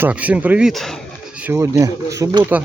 Так, всім привіт. Сьогодні субота.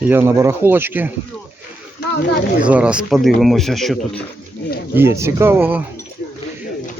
Я на барахолочці. Зараз подивимося, що тут є цікавого.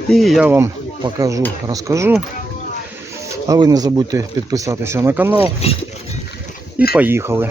І я вам покажу, розкажу. А ви не забудьте підписатися на канал. І поїхали.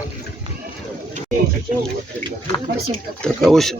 Така ось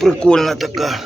прикольна така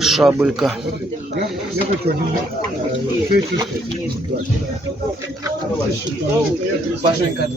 шабелька.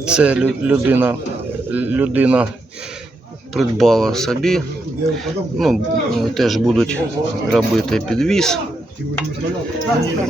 Це людина, людина придбала собі. Ну, теж будуть робити підвіз.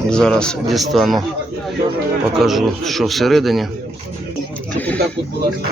Зараз дістану, покажу, що всередині.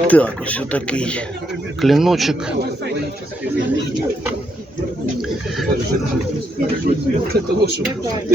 Так, ось такий кліночок.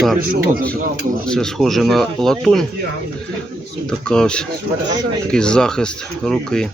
Так, ну, це схоже на латунь. Така ось такий захист руки.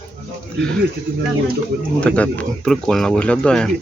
Така прикольно виглядає.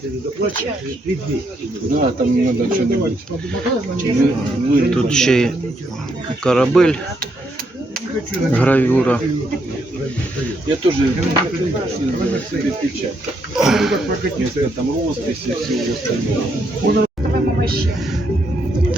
Тут ще й корабель, гравюра. Я тоже себе печать. Вместо там росписи и всего остального.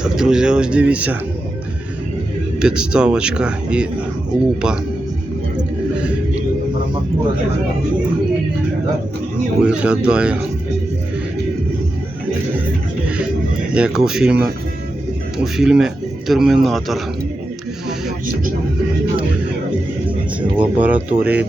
Так, друзі, ось дивіться. Підставочка і лупа. Виглядає. Як у фільмі, у фільмі Термінатор. В лабораторії,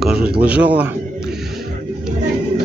кажуть, лежала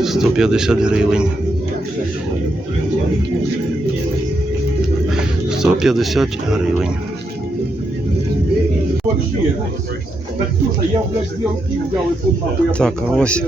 150 гривень. 150 гривень. Так, а ось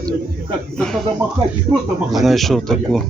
знайшов таку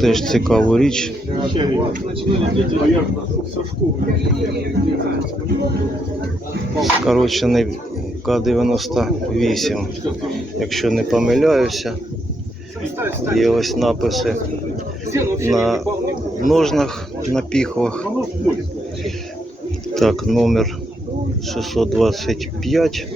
теж цікаву річ. Скорочений К-98. Якщо не помиляюся, є ось написи на ножнах, на піхвах. Так, номер 625.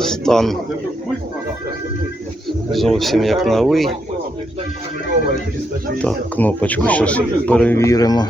Стан зовсім як новий. Так, кнопочку зараз перевіримо.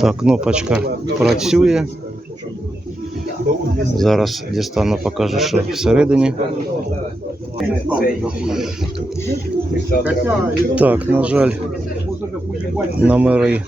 Так, кнопочка працює. Зараз дістану, покажу, що всередині. Так, на жаль, номери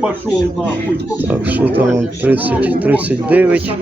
пошел нахуй. Так, що там он, 30, 39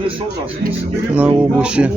на обусі.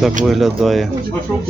Так виглядає. Что?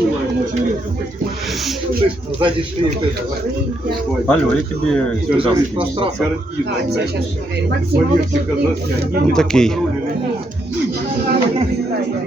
Алло, я тебе такий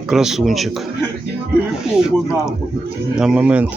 красунчик. На момент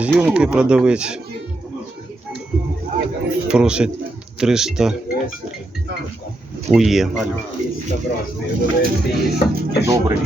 зйомки продавець просить 300 ує. Добрый.